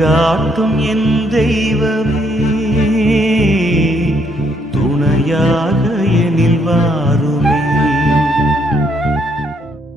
வழிகாட்டும் என் தெய்வமே. துணையாக எனில் வாருமே.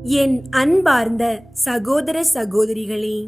என் அன்பார்ந்த சகோதர சகோதரிகளே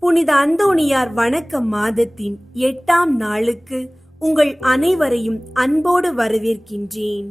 புனித அந்தோணியார் வணக்க மாதத்தின் எட்டாம் நாளுக்கு உங்கள் அனைவரையும் அன்போடு வரவேற்கின்றேன்.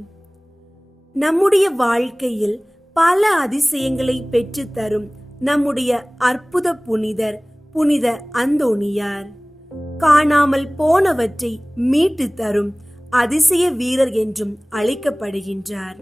நம்முடைய வாழ்க்கையில் பல அதிசயங்களை பெற்றுத்தரும் நம்முடைய அற்புத புனிதர் புனித அந்தோணியார். காணாமல் போனவற்றை மீட்டு தரும் அதிசய வீரர் என்றும் அழைக்கப்படுகின்றார்.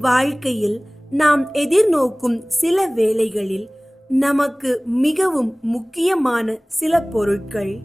வாழ்க்கையில் நாம் எதிர்நோக்கும் சில வேலைகளில் நமக்கு மிகவும் முக்கியமான சில பொருட்கள்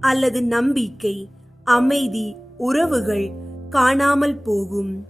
அல்லது நம்பிக்கை அமைதி உறவுகள் காணாமல் போகும்.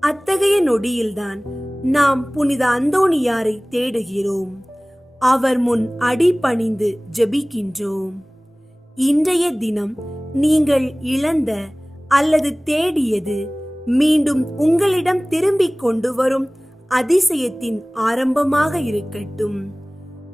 அத்தகைய நொடியில்தான் நாம் புனித அந்தோணியாரை தேடுகிறோம். அவர் முன் அடிபணிந்து ஜெபிக்கின்றோம். இன்றைய தினம் நீங்கள் இழந்த அல்லது தேடியது மீண்டும் உங்களிடம் திரும்பிக் கொண்டு வரும் அதிசயத்தின் ஆரம்பமாக இருக்கட்டும்.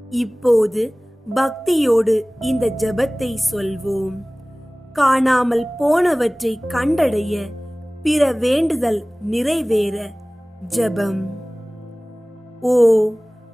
இப்போது பக்தியோடு இந்த ஜெபத்தை சொல்வோம். காணாமல் போனவற்றை கண்டடைய பிற வேண்டுதல் நிறைவேற ஜெபம். ஓ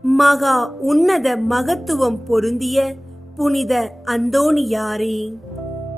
மகா உன்னத மகத்துவம் பொருந்திய புனித அந்தோணியாரே.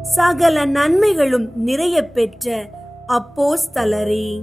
சகல நன்மைகளும் நிறைய பெற்ற அப்போஸ்தலரே.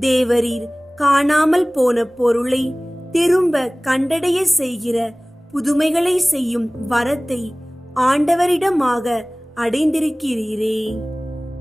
தேவரீர் காணாமல் போன பொருளை திரும்ப கண்டடைய செய்கிற புதுமைகளை செய்யும் வரத்தை ஆண்டவரிடமாக அடைந்திருக்கிறீரே.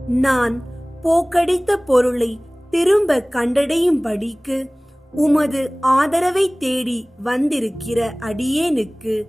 நான் போக்கடித்த பொருளை திரும்ப கண்டடையும் படிக்கு உமது ஆதரவை தேடி வந்திருக்கிற அடியேனுக்கு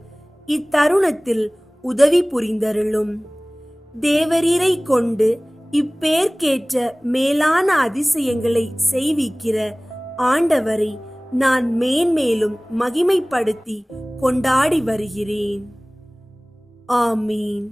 இத்தருணத்தில் உதவி புரிந்தருளும். தேவரீரை கொண்டு இப்பேர்க்கேற்ற மேலான அதிசயங்களை செய்விக்கிற ஆண்டவரை நான் மேன்மேலும் மகிமைப்படுத்தி கொண்டாடி வருகிறேன். ஆமீன்.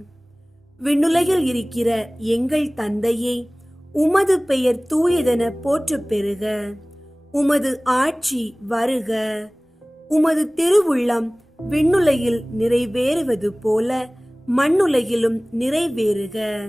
விண்ணுலகில் இருக்கிற எங்கள் தந்தையே உமது பெயர் தூயதென போற்று பெறுக. உமது ஆட்சி வருக. உமது திருவுள்ளம் விண்ணுலையில் நிறைவேறுவது போல மண்ணுலையிலும் நிறைவேறுக.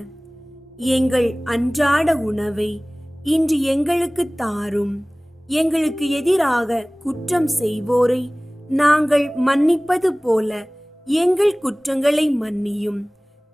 எங்கள் அன்றாட உணவை இன்று எங்களுக்கு தாரும். எங்களுக்கு எதிராக குற்றம் செய்வோரை நாங்கள் மன்னிப்பது போல எங்கள் குற்றங்களை மன்னியும்.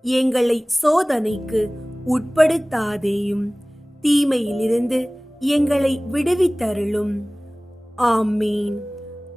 எங்களை சோதனைக்கு உட்படுத்தாதேயும். தீமையிலிருந்து எங்களை விடுவித்தருளும். ஆமீன்.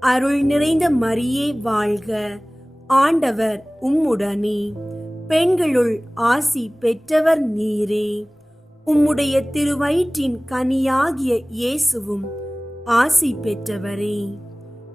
அருள் நிறைந்த மரியே வாழ்க. ஆண்டவர் உம்முடனே. பெண்களுள் ஆசி பெற்றவர் நீரே. உம்முடைய திருவயிற்றின் கனியாகிய இயேசுவும் ஆசி பெற்றவரே.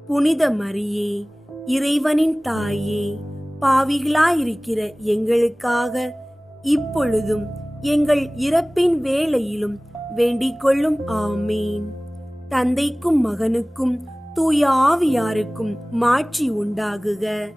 புனித மரியே இறைவனின் தாயே பாவிகளாயிருக்கிற எங்களுக்காக இப்பொழுதும் எங்கள் இறப்பின் வேளையிலும் வேண்டிக் கொள்ளும் ஆமீன். தந்தைக்கும் மகனுக்கும் தூய ஆவியாருக்கும் மாட்சி உண்டாகுக.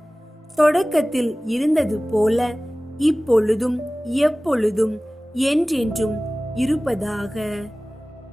தொடக்கத்தில் இருந்தது போல இப்பொழுதும் எப்பொழுதும் என்றென்றும் இருப்பதாக.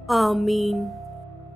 ஆமீன்.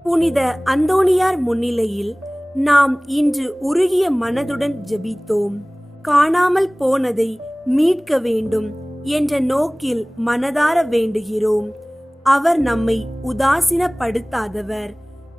புனித அந்தோணியார் முன்னிலையில் நாம் இன்று உருகிய மனதுடன் ஜெபித்தோம். காணாமல் போனதை மீட்க வேண்டும் என்ற நோக்கில் மனதார வேண்டுகிறோம். அவர் நம்மை உதாசீனப்படுத்தாதவர்.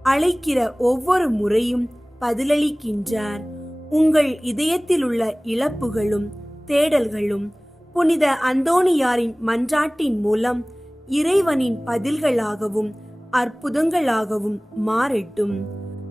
அழைக்கிற ஒவ்வொரு முறையும் பதிலளிக்கின்றார். உங்கள் இதயத்தில் உள்ள இழப்புகளும் தேடல்களும் புனித அந்தோணியாரின் மன்றாட்டின் மூலம் இறைவனின் பதில்களாகவும் அற்புதங்களாகவும் மாறட்டும்.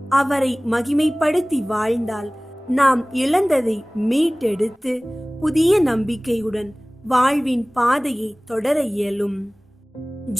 அவரை மகிமைப்படுத்தி வாழ்ந்தால் நாம் இழந்ததை மீட்டெடுத்து புதிய நம்பிக்கையுடன் வாழ்வின் பாதையை தொடர இயலும்.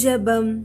ஜெபம்.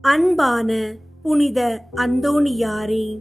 அன்பான புனித அந்தோணியாரே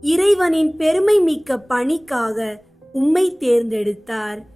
இறைவனின் பெருமை மிக்க பணிக்காக உம்மை தேர்ந்தெடுத்தார்.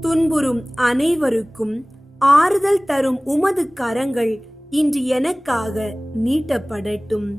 துன்புறும் அனைவருக்கும் ஆறுதல் தரும் உமது கரங்கள் இன்று எனக்காக நீட்டப்படட்டும்.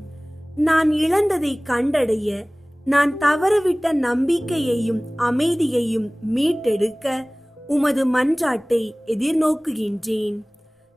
நான் இழந்ததை கண்டடைய நான் தவறவிட்ட நம்பிக்கையையும் அமைதியையும் மீட்டெடுக்க உமது மன்றாட்டை எதிர்நோக்குகின்றேன்.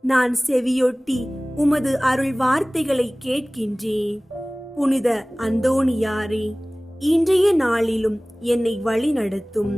நான் செவியொட்டி உமது அருள் வார்த்தைகளை கேட்கின்றேன். புனித அந்தோணியாரே இன்றைய நாளிலும் என்னை வழிநடத்தும்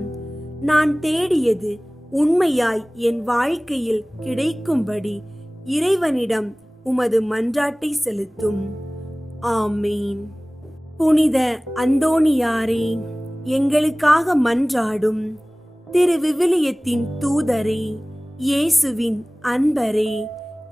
நான் தேடியது உண்மையாய் என் வாழ்க்கையில் கிடைக்கும்படி இறைவனிடம் உமது மன்றாட்டை செலுத்தும். ஆமீன். புனித அந்தோணியாரே எங்களுக்காக மன்றாடும் திரு விவிலியத்தின் தூதரே இயேசுவின் அன்பரே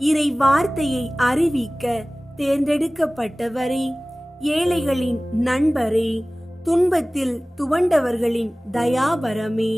இறை வார்த்தையை அறிவிக்க தேர்ந்தெடுக்கப்பட்டவரே ஏழைகளின் நண்பரே துன்பத்தில் துவண்டவர்களின் தயாபரமே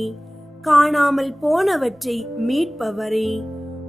காணாமல் போனவற்றை மீட்பவரே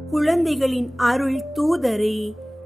குழந்தைகளின் அருள் தூதரே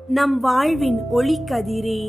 நம் வாழ்வின் ஒளிக்கதிரே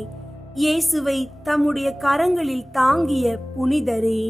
இயேசுவை தம்முடைய கரங்களில் தாங்கிய புனிதரே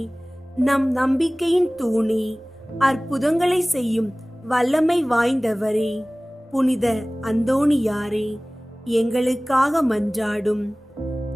நம் நம்பிக்கையின் தூணி அற்புதங்களை செய்யும் வல்லமை வாய்ந்தவரே புனித அந்தோணியாரே எங்களுக்காக மன்றாடும்.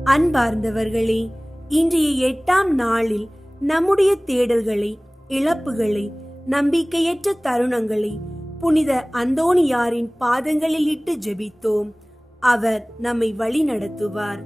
அன்பார்ந்தவர்களே இன்றைய எட்டாம் நாளில் நம்முடைய தேடல்களை இழப்புகளை நம்பிக்கையற்ற தருணங்களை புனித அந்தோணியாரின் பாதங்களில் இட்டு ஜெபித்தோம். அவர் நம்மை வழி நடத்துவார்.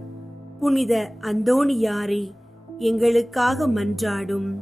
புனித அந்தோணியாரே எங்களுக்காக மன்றாடும்.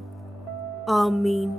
ஆமீன்.